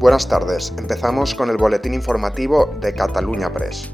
Buenas tardes, empezamos con el boletín informativo de Cataluña Press.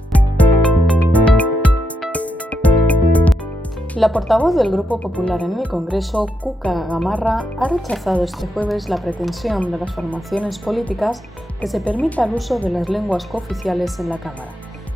La portavoz del Grupo Popular en el Congreso, Cuca Gamarra, ha rechazado este jueves la pretensión de las formaciones políticas que se permita el uso de las lenguas cooficiales en la Cámara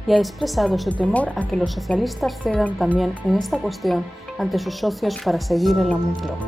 y ha expresado su temor a que los socialistas cedan también en esta cuestión ante sus socios para seguir en la Moncloa.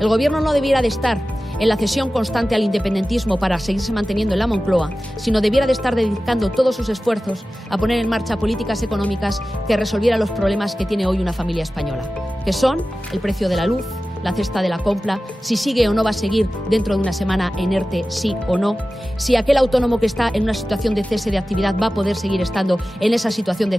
El Gobierno no debiera de estar en la cesión constante al independentismo para seguirse manteniendo en la Moncloa, sino debiera de estar dedicando todos sus esfuerzos a poner en marcha políticas económicas que resolvieran los problemas que tiene hoy una familia española, que son el precio de la luz, la cesta de la compra, si sigue o no va a seguir dentro de una semana en ERTE, sí o no, si aquel autónomo que está en una situación de cese de actividad va a poder seguir estando en esa situación de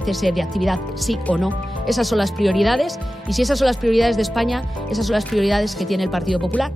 cese de actividad, sí o no. Esas son las prioridades y si esas son las prioridades de España, esas son las prioridades que tiene el Partido Popular.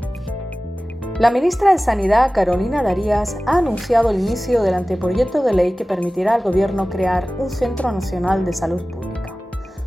La ministra de Sanidad, Carolina Darías, ha anunciado el inicio del anteproyecto de ley que permitirá al Gobierno crear un Centro Nacional de Salud Pública.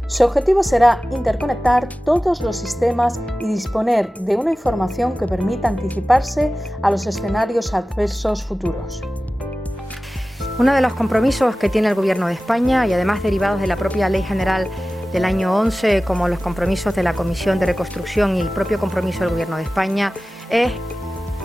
Su objetivo será interconectar todos los sistemas y disponer de una información que permita anticiparse a los escenarios adversos futuros. Uno de los compromisos que tiene el Gobierno de España y además derivados de la propia Ley General del año 11, como los compromisos de la Comisión de Reconstrucción y el propio compromiso del Gobierno de España, es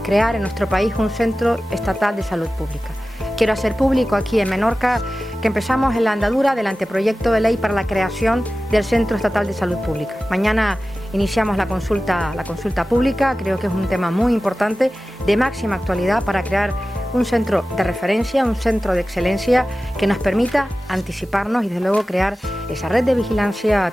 crear en nuestro país un centro estatal de salud pública. Quiero hacer público aquí en Menorca que empezamos en la andadura del anteproyecto de ley para la creación del Centro Estatal de Salud Pública. Mañana iniciamos la consulta, la consulta pública, creo que es un tema muy importante, de máxima actualidad para crear un centro de referencia, un centro de excelencia que nos permita anticiparnos y desde luego crear esa red de vigilancia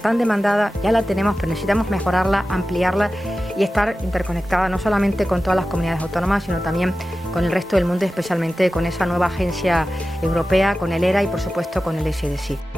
tan demandada. Ya la tenemos, pero necesitamos mejorarla, ampliarla y estar interconectada no solamente con todas las comunidades autónomas, sino también con el resto del mundo, especialmente con esa nueva agencia europea, con el ERA y por supuesto con el SDC.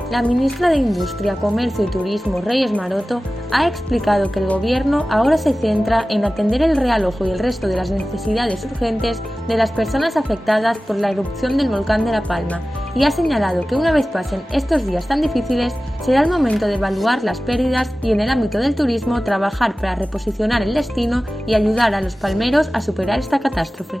La ministra de Industria, Comercio y Turismo, Reyes Maroto, ha explicado que el Gobierno ahora se centra en atender el realojo y el resto de las necesidades urgentes de las personas afectadas por la erupción del volcán de La Palma y ha señalado que una vez pasen estos días tan difíciles será el momento de evaluar las pérdidas y en el ámbito del turismo trabajar para reposicionar el destino y ayudar a los palmeros a superar esta catástrofe.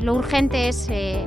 Lo urgente es eh,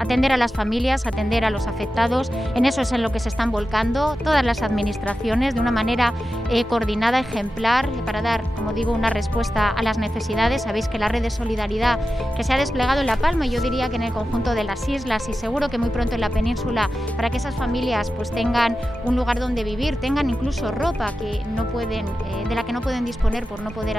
atender a las familias, atender a los afectados. En eso es en lo que se están volcando todas las administraciones de una manera eh, coordinada, ejemplar, para dar, como digo, una respuesta a las necesidades. Sabéis que la red de solidaridad que se ha desplegado en La Palma, yo diría que en el conjunto de las islas y seguro que muy pronto en la península, para que esas familias pues tengan un lugar donde vivir, tengan incluso ropa que no pueden, eh, de la que no pueden disponer por no poder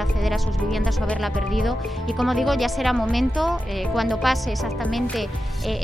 acceder a sus viviendas o haberla perdido. Y como digo, ya será momento, eh, cuando pase exactamente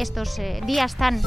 estos eh, días tan eh,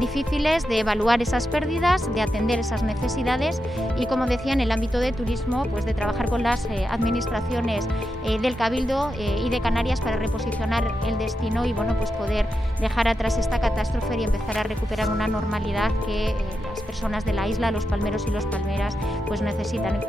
difíciles de evaluar esas pérdidas, de atender esas necesidades y, como decía, en el ámbito de turismo, pues de trabajar con las eh, administraciones del Cabildo y de Canarias para reposicionar el destino y, bueno, pues poder dejar atrás esta catástrofe y empezar a recuperar una normalidad que las personas de la isla, los palmeros y los palmeras, pues necesitan.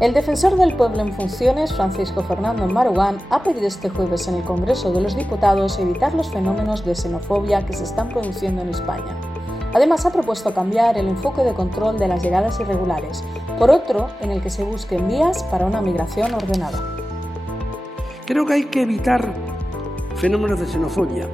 El defensor del pueblo en funciones, Francisco Fernando Marugán, ha pedido este jueves en el Congreso de los Diputados evitar los fenómenos de xenofobia que se están produciendo en España. Además, ha propuesto cambiar el enfoque de control de las llegadas irregulares por otro en el que se busquen vías para una migración ordenada. Creo que hay que evitar fenómenos de xenofobia.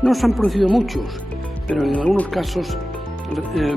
No se han producido muchos, pero en algunos casos eh,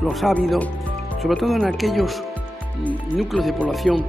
los ha habido sobre todo en aquellos núcleos de población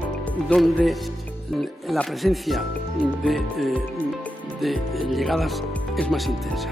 donde la presencia de, eh, llegadas es más intensa.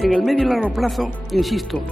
En el medio y largo plazo, insisto,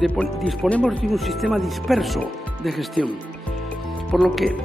disponemos de un sistema disperso de gestión, por lo que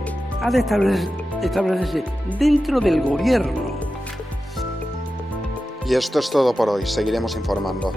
ha de establecerse dentro del gobierno. Y esto es todo por hoy, seguiremos informando.